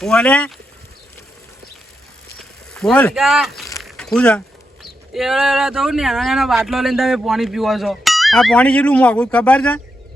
બોલે? બોલ. કા શું છે? એવડો તો નાનો નાનો બાટલો લઈને તમે પાણી પીવો છો. આ પાણી જેટલું મોંઘું ખબર છે?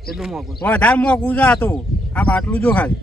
એટલું મોકું વધારે મોંઘું છે આ તો. આ બાટલું જો ખાલી.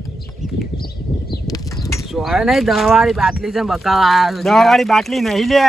સોય નહીં દવાવાળી બાટલી છે બકાવા આવ્યા દવાવાળી વાળી બાટલી નહીં લે.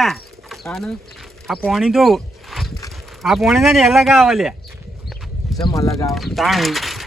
આ પાણી તો આ પાણી ને અલગ આવે લે. ચમ અલગ આવે તાણ.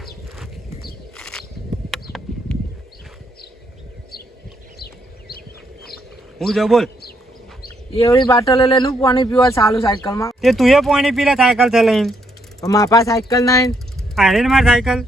હું જો બોલ. એવડી બાટલ લઈને હું પાણી પીવા ચાલુ સાયકલમાં તે તું એ પાણી પીલે સાયકલ છે લઈને. માપા મારા પાસે સાયકલ ના આરે મારી સાયકલ.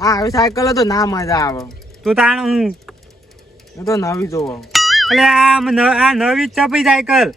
આ આવી સાયકલ તો ના મજા આવે. તું તાણ હું. હું તો નવી જોવો. એટલે આ નવી ચપી સાયકલ.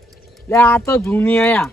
એટલે આ તો જૂની આયા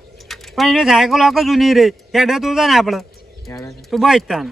પણ એને સાયકલ આખો જૂની રે હેડે તું ને આપણે તું બચ તાન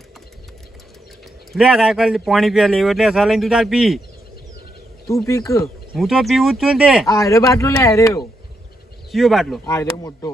લે સાયકલ પાણી પીવા લેવું એટલે સર લઈને તું તાર પી. તું પીક હું તો પીવું જ છું ને તે. આ રે બાટલો લે રે કયો બાટલો? આ રે મોટો.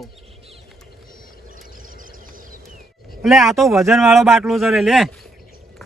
એટલે આ તો વજન વાળો બાટલો છે લે.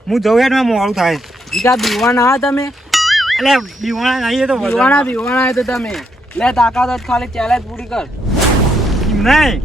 હું જઉં યારમાં મોડું થાય. બીજા બીવાના તમે? એટલે બીવાણા નહીં તો બીવાના બીવાના તો તમે. લે તાકાત જ ખાલી ચેલેન્જ પૂરી કર. નહીં.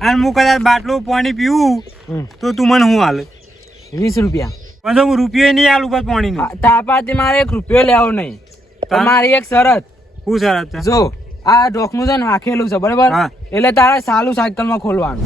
અને હું કદાચ બાટલો પાણી પીવું તો તું મને હું હાલ? વીસ રૂપિયા. પણ તો હું રૂપિયો નહીં હાલ ઉપર પાણીનું. તાપાથી મારે એક રૂપિયો લેવો નહીં. પણ મારી એક શરત. શું શરત છે? જો આ ડોકનું છે ને વાંખેલું છે બરાબર? એટલે તારે સાલું સાયકલમાં ખોલવાનું.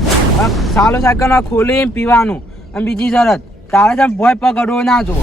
સાલું સાયકલમાં ખોલી પીવાનું. અને બીજી શરત તારે છે ભોય પગ અડવો ના જુઓ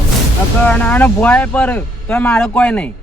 અને- ભોય પર તો મારે કોઈ નહીં.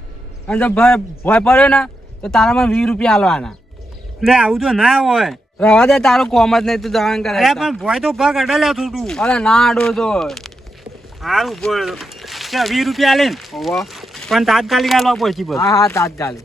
અને જો ભય ભોય પડ્યો ને તો તારામાં વીસ રૂપિયા આલવાના. એટલે આવું તો ના હોય. રવા દે તારું કોમ જ નહીં તું જવાન અરે પણ ભોય તો પગ અડે લે થોડું અરે ના આડો તો. સારું છે વીસ રૂપિયા લે પણ તાત્કાલિક આલવા પડશે બસ. હા હા તાત્કાલિક.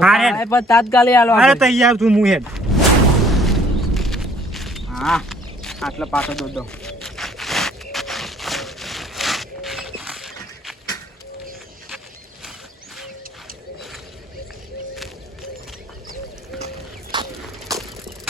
હા હેડ. હા, પણ તાત્કાલિક આલવા અરે પડે. તૈયાર છું હું હેડ. હા આટલો પાછો દો દો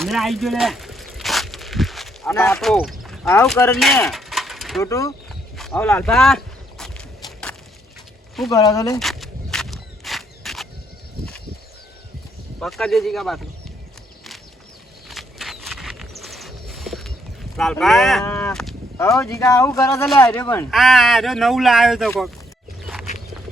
લે આવી ગયો લે. આ પાટો આવું કર ને છોટું. આવ લાલભા શું કરો છો લે? પક્કા દેજી કા બાટલો લાલભાઈ હવે જીગા આવું કરો છો લે અરે પણ. આ જો નવું લાવ્યો તો કોક.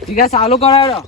જીગા ચાલુ કરાયો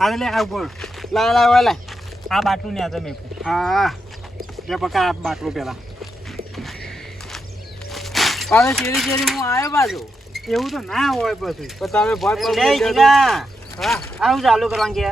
આ લે આવ બોલ. લા લા ઓય આ બાટલું ને આ તમે હા લે પક્કા આ બાટલું પેલા. પાછો શેરી શેરી હું આવ્યો પાછો. એવું તો ના હોય પછી તો તમે ભોય પર લે બોલી દેજો. જીગા. હા. આવું ચાલુ કરવાનું કે.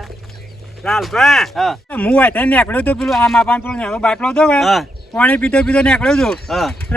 લાલભાઈ હું. હોય ત્યાં નીકળ્યો તો પેલું આ માપા પેલો નેનો બાટલો હતો કે? પાણી પીતો પીતો નીકળ્યો તો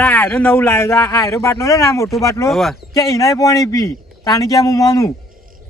આયરો નવું લાવ્યો આ આયરો બાટલો રે ને આ મોટો બાટલો કે એનાય પાણી પી. તાણી કે હું માનું.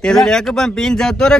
તે તો લે કે પણ પીન જતો રે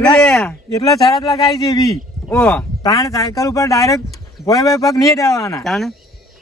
એટલા સરસ લગાવી જેવી. ઓ તાણ સાયકલ ઉપર ડાયરેક્ટ ભોય ભોય પગ નહીં દેવાના. તાને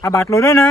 આ બાટલો રે ને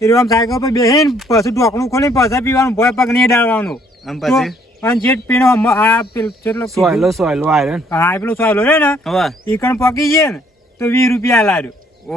એ આમ સાયકલ પર બેસીને પછી ઢોકણું ખોલીને પછી પીવાનું ભોય પગ નહીં ડાળવાનું. આમ પછી? અને જેટ પીણો આ પેલો કેટલો સોયલો સોયલો આયરન હા પેલો સોયલો રે ને હવે. ઈ કણ પકી જાય ને તો વીસ રૂપિયા લાર્યો. ઓ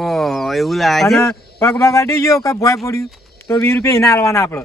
એવું લાગે? પગ પગ અડી ગયો કે ભોય પડ્યું તો વીસ રૂપિયા એના આલવાના આપણે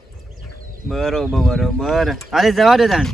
બરોબર બરોબર. અરે જવા દે તાણ.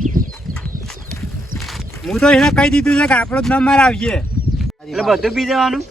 હું તો એને કહી દીધું છે કે આપણો જ નંબર આવશે એટલે બધું પી જવાનું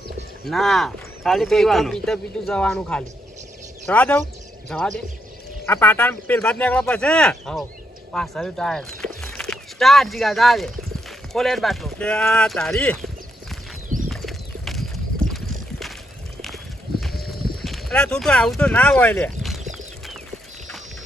ના. ખાલી પીવાનું. પીતા પીતું જવાનું ખાલી. જવા દઉં? જવા દે. આ પાટાણ પેલ ભાત નીકળવા પછી? હો પાછળ ટાયર સ્ટાર્ટ જીગા કોલેર જ બાટલો. તારી. અરે તું તો આવું તો ના હોય લે.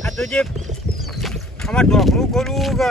આ તો જે આમાં ઢોકણું ખોલવું કે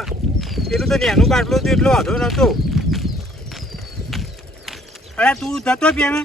પેલું તો નેનું બાટલું તો એટલો વાંધો નતો. અરે તું જતો પેને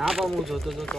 ના પણ હું જોતો જોતો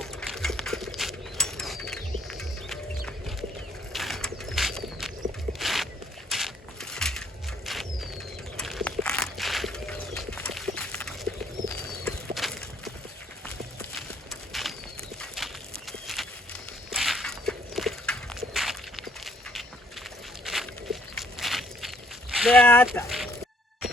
લે આ તા-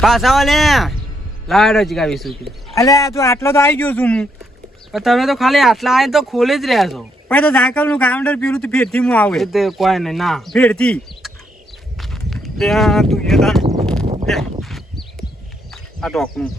પાછા વાલે લાડો જ વીસ રૂપિયા અલે તું આટલો તો આવી ગયો છું હું. પણ તમે તો ખાલી આટલા આવીને તો ખોલી જ રહ્યા છો. પણ તો સાયકલનું કાઉન્ટર પીરું તો ફેરથી હું આવે. તે કોઈ નહીં ના. ફેરથી. ત્યાં તું એ તાન લે આ ટોકનું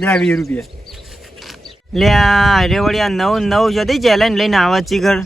લે આ વીસ રૂપિયા. લે આ અરે વળી આ નવ નવ જતી ચેલેન્જ લઈને આવા ચીકર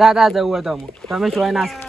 દાદા જવું હોય તો તમે શું ના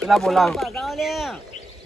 પેલા બોલાવ.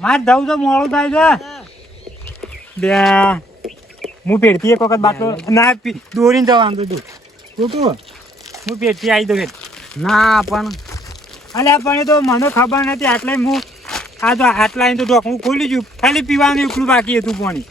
માર જવું તો મોડું થાય છે. બે. હું પેડથી એક વખત બાટલો ના દોરીને જવાનું તો ખોટું હું પેડથી આવી દઉં ના પણ અલ્યા પણ એ તો મને ખબર નથી આટલે હું આ તો આટલા તો તો ઢોકણું ખોલી ગયું ખાલી પીવાનું એકલું બાકી હતું પાણી.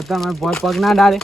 તમે પગ ના ડારે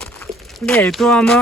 એટલે એ તો અમે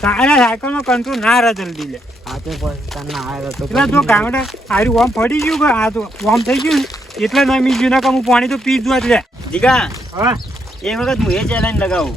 સાયકલનો કંટ્રોલ ના રહે જલ્દી લે. તો પછી તને આવ્યો તો એટલે તો ગામડે આર્યું ઓમ ફરી ગયું કે આ તો ઓમ થઈ ગયું ને? એટલે નમી ગયું ના કે હું પાણી તો પી જ લે. જીગા હા? એ વખત હું એ ચેલેન્જ લગાવું.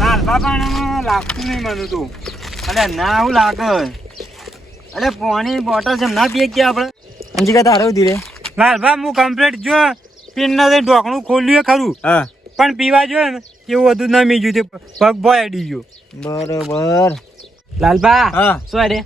ના બાપા લાગતું નહીં મને તું. અરે ના આવું લાગે. અરે પાણી બોટલ છે ના પીએ કે આપણે. અંજિકા તારે ધીરે લાલ બા હું કમ્પ્લીટ જો પીન ના ઢોકણું ખોલ્યું ખરું. હા. પણ પીવા જોઈએ ને એવું બધું નમી ગયું તે પગ ભોય અડી ગયો. બરોબર. લાલબા હા. શું રે?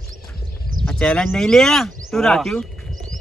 ચેલેન્જ નહીં લે તું રાખ્યું.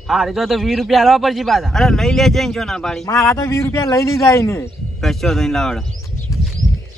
હારે તો વીસ રૂપિયા હાલવા પડશે પાછા. અરે લઈ લેજે જો ના પાડી. મારા તો વીસ રૂપિયા લઈ લીધા એને. કશો તો લાવડો.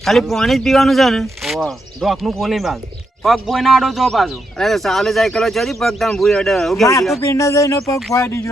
ખાલી પાણી જ પીવાનું છે ને? ઓ ડોકનું ખોલી બાદ પગ ભોય ના આડો જો પાછો. અરે સાલે જાય કલો જરી પગ તમ ભૂઈ અડે ઓકે તો જીગા? જઈને પગ ભોય દીજો.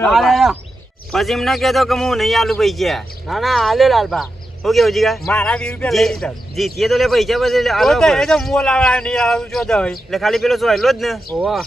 પછી એમને કહેતો કે હું નહીં આલું ગયા ના ના આલે લાલબા હું કેવું જીગા? મારા વીસ રૂપિયા લઈ લીધા. જીતીએ તો લે પૈસા પછી આલો તો એ તો મોલ આવડા નહીં આવું જો દવાઈ એટલે ખાલી પેલો સોયલો જ ને. ઓવા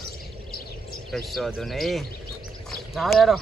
કશો તો નહીં. ના યારો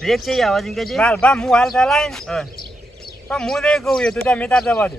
બ્રેક છે આવાજ કે છે. લાલ બા હું હાલ ચલાય ને? પણ હું નહીં કહું એ તો તમે તાર દવા દો.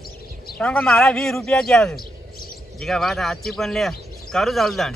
કારણ કે મારા વીસ રૂપિયા જ્યાં છે. જીગા વાત સાચી પણ લે કરું ચાલુ તાણ.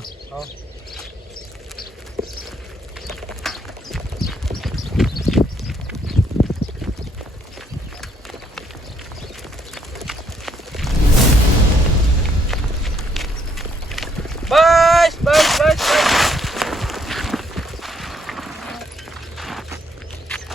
બસ બસ બસ બસ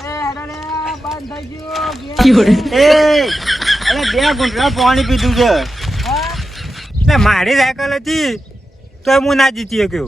એ હેડો લે બંધ થઈ ગયું એ અરે બે ગુંઠડા પાણી પીધું છે. એટલે મારી સાયકલ હતી તો હું ના જીતી શક્યો.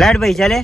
લાડ પૈસા લે.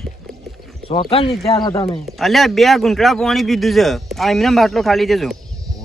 ચોકન હતા તમે. અલ્યા બે ગુંઠડા પાણી પીધું છે. આ એમને બાટલો ખાલી દેજો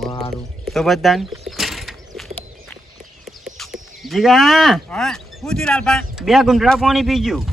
વારું. તો બધાને. જીગા. હા શું થયું લાલ બે ગુંઠડા પાણી પીજ્યું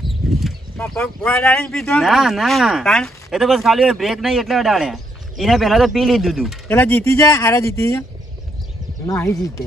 પગ ભોય ડાળીને પીધો ના? ના એ તો બસ ખાલી બ્રેક નહીં એટલે અડાડ્યા એના પહેલા તો પી લીધું તું. પેલા જીતી જાય હારા જીતી જાય ના અહીં જીતે.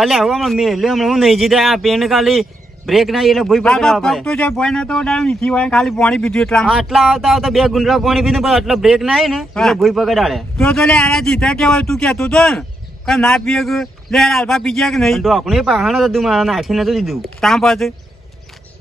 અલે હવે હમણાં મેં લે હમણાં હું નહીં જીતે. આ પેન ખાલી બ્રેક ના એટલે ભૂઈ પાડવા પડે તો જો ભોય તો ડાળ નીથી હોય ખાલી પાણી પીધું એટલા આટલા આવતા આવતા બે ગુંડરા પાણી પીને પણ આટલો બ્રેક ના આવી ને એટલે. ભૂઈ પકડાડે. તો તો લે આરા જીતા કેવાય તું કહેતો તો ને. કે ના પીએ કે લે આલ્ફા પી ગયા કે નહીં? ઢોકણું પહાણો તું મારા નાખી નતું દીધું. તામ પછી.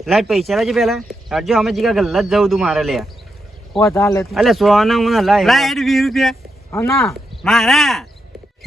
લાઈટ પૈસા લાજે પેલા. અડજો અમે જીગા ગલ્લા જ જવું તું મારે લે. ઓ ચાલે અલે સોના હું લાય. લા એડ રૂપિયા. હા મારા.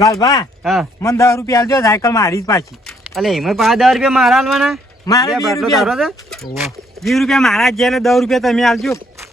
લાલભા હા. મને દસ રૂપિયા આલજો સાયકલ મારી જ પાછી. અલે એમાં પાંચ દસ રૂપિયા મારા આલવાના મારે તારો રૂપિયા. છે? મારા જ છે દસ રૂપિયા તમે આલજો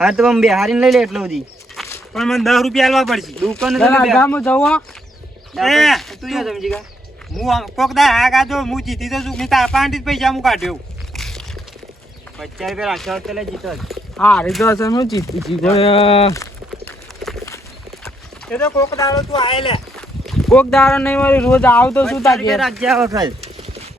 હા તો અમે બિહારીને લઈ લે એટલો બધી. પણ મને દસ રૂપિયા આલવા પડશે. દુકાન જવો એ, તું યા તમે જીગા હું કોક દા આ ગાજો હું જીતી તો શું નહીં તાર પાંચ પૈસા હું કાઢ્યો. પચાસ રૂપિયા જીતો. હારે જો છે હું જીતી જીતો એ તો કોક દાડો તું આય લે કોક દાડો નહીં મારી રોજ આવતો શું તા રાખજે આ વખત